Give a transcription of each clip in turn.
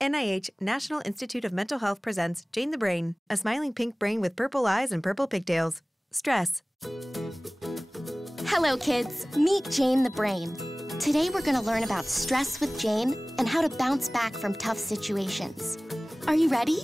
NIH National Institute of Mental Health presents Jane the Brain, a smiling pink brain with purple eyes and purple pigtails. Stress. Hello, kids. Meet Jane the Brain. Today we're going to learn about stress with Jane and how to bounce back from tough situations. Are you ready?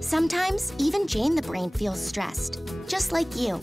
Sometimes even Jane the Brain feels stressed, just like you.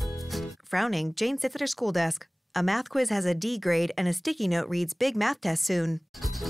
Frowning, Jane sits at her school desk. A math quiz has a D grade and a sticky note reads Big Math Test soon.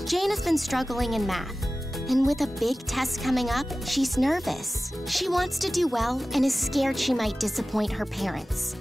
Jane has been struggling in math. And with a big test coming up, she's nervous. She wants to do well and is scared she might disappoint her parents.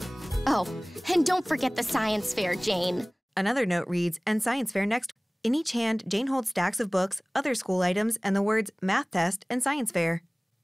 Oh, and don't forget the science fair, Jane. Another note reads, and science fair next. In each hand, Jane holds stacks of books, other school items, and the words math test and science fair.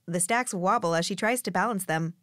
The stacks wobble as she tries to balance them.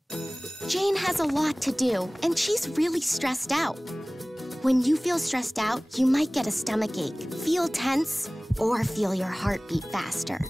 Jane has a lot to do, and she's really stressed out. When you feel stressed out, you might get a stomach ache, feel tense, or feel your heart beat faster.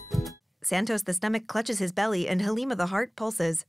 Santos the stomach clutches his belly and Halima the heart pulses.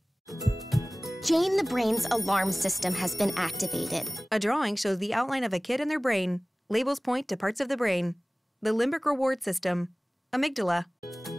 Jane the brain's alarm system has been activated. A drawing shows the outline of a kid and their brain. Labels point to parts of the brain. The limbic reward system. Amygdala.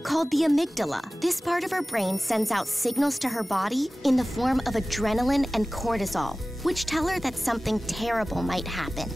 Called the amygdala, this part of her brain sends out signals to her body in the form of adrenaline and cortisol, which tell her that something terrible might happen.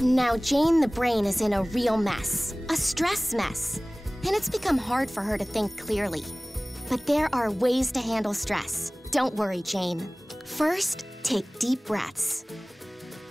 Now, Jane the brain is in a real mess, a stress mess, and it's become hard for her to think clearly. But there are ways to handle stress. Don't worry, Jane. First, take deep breaths.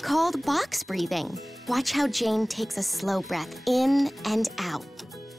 Called box breathing. Watch how Jane takes a slow breath in and out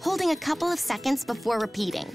holding a couple of seconds before repeating.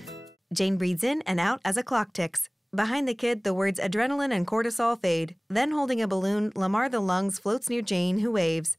Jane breathes in and out as a clock ticks. Behind the kid, the words adrenaline and cortisol fade. Then, holding a balloon, Lamar the lungs floats near Jane, who waves.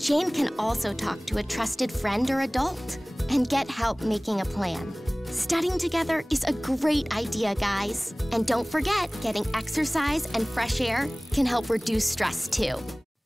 Jane can also talk to a trusted friend or adult and get help making a plan. Studying together is a great idea, guys. And don't forget, getting exercise and fresh air can help reduce stress too.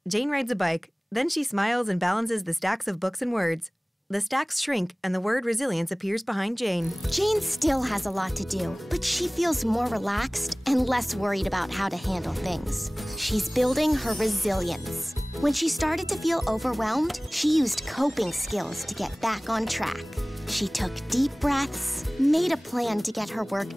Jane rides a bike. Then she smiles and balances the stacks of books and words. The stacks shrink and the word resilience appears behind Jane. Jane still has a lot to do, but she feels more relaxed and less worried about how to handle things. She's building her resilience. When she started to feel overwhelmed, she used coping skills to get back on track. She took deep breaths, made a plan to get her work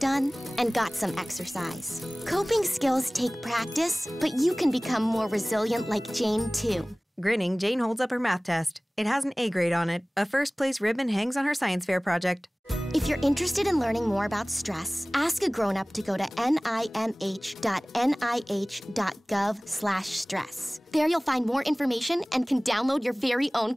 done, and got some exercise. Coping skills take practice, but you can become more resilient like Jane, too. Grinning, Jane holds up her math test. It has an A grade on it. A first place ribbon hangs on her science fair project. If you're interested in learning more about stress, ask a grown-up to go to nimh.nih.gov/stress. There you'll find more information and can download your very own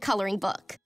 coloring book.